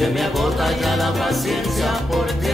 Se me agota ya la paciencia por ti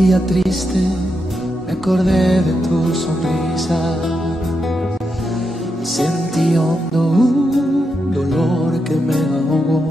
día triste me acordé de tu sonrisa. Sentí hondo un dolor que me ahogó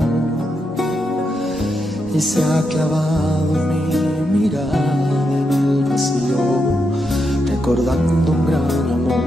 y se ha clavado mi mirada en el vacío, recordando un gran amor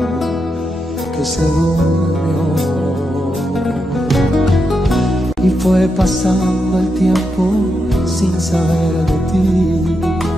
que se durmió. Y fue pasando el tiempo sin saber de ti.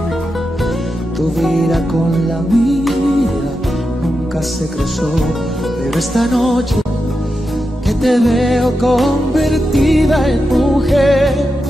Tu vida con la mía. Nunca se cruzó, pero esta noche que te veo convertida en mujer,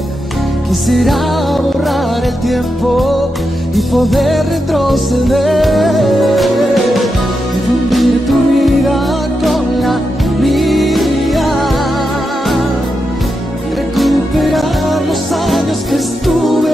quisiera borrar el tiempo y poder retroceder. Y fundir tu vida con la mía. Recuperar los años que estuve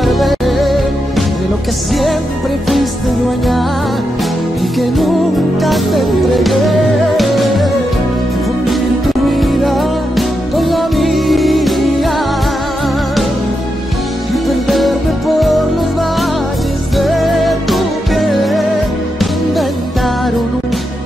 de lo que siempre fuiste dueña y que nunca te entregué. Fundir tu vida con la mía y perderme por los valles de tu piel. Inventar un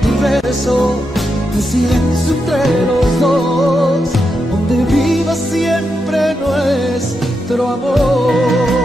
universo de silencio entre los dos, donde viva siempre nuestro amor.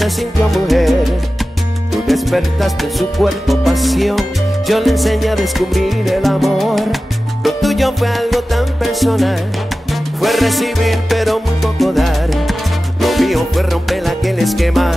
Se sintió mujer. Tú despertaste en su cuerpo pasión, yo le enseñé a descubrir el amor. Lo tuyo fue algo tan personal, fue recibir pero muy poco dar. Lo mío fue romper aquel esquema,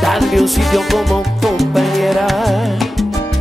darle un sitio como compañera.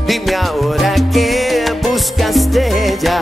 Dime ahora qué buscas de ella.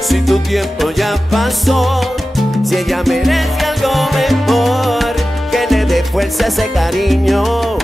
Si tu tiempo ya pasó, si ella merece ese cariño,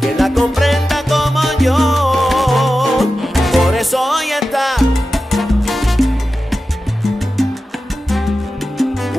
que la comprenda como yo. Por eso hoy está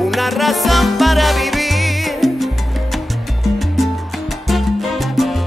una razón para vivir.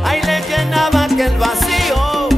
Ahí le llenaba aquel vacío.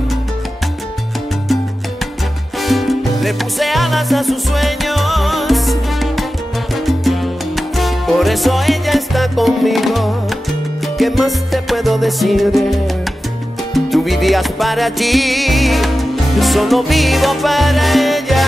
Le puse alas a sus sueños. Por eso ella está conmigo. ¿Qué más te puedo decir? Tú vivías para ti, yo solo vivo para ella,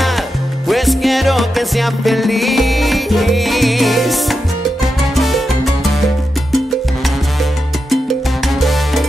pues quiero que sea feliz.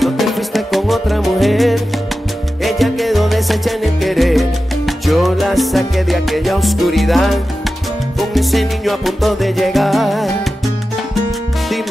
No te fuiste con otra mujer, ella quedó deshecha en el querer. Yo la saqué de aquella oscuridad, con ese niño a punto de llegar.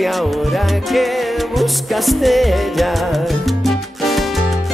Ahora qué buscas de ella.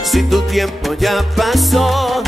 Si tu tiempo ya pasó,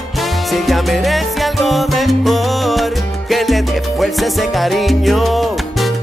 si ella merece algo mejor, que le dé fuerza ese cariño,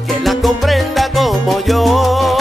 que la comprenda como yo.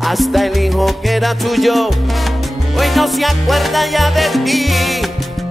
Hasta el hijo que era tuyo, hoy no se acuerda ya de ti.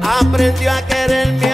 Aprendió a quererme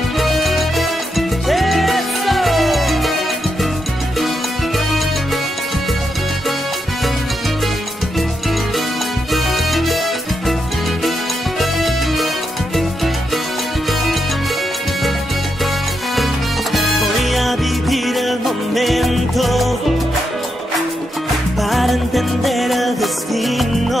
entender el destino.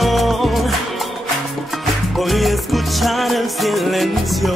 Voy a escuchar el silencio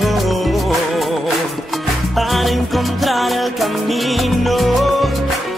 para encontrar el camino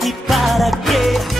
y para qué.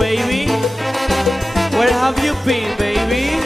baby? Where have you been, baby?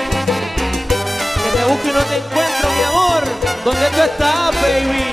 Que te busco y no te encuentro, mi amor. ¿Dónde tú estás, baby?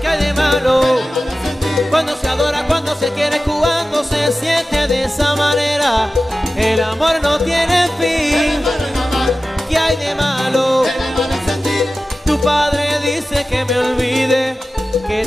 ¿Qué hay de malo? Cuando se adora, cuando se quiere, cuando se siente de esa manera. El amor no tiene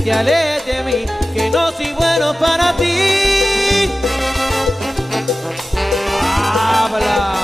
te alejes de mí, que no soy bueno para ti. Habla.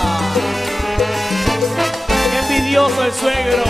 Qué envidioso el suegro.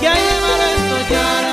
Que hay de malo en soñar,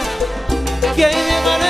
que hay de malo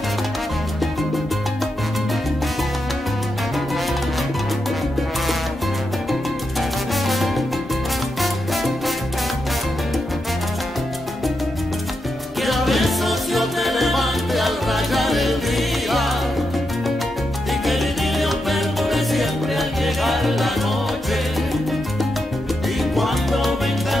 cuando venga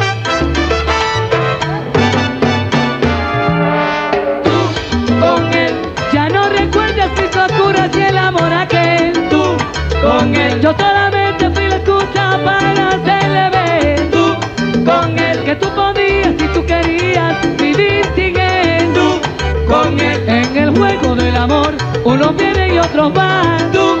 juego del amor, unos vienen y otros van. Tú,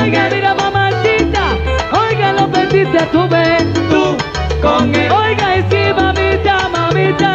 oiga, mira mamacita, oiga, lo perdiste tú, ves. Tú, con él. Oiga, y sí, mamita, mamita,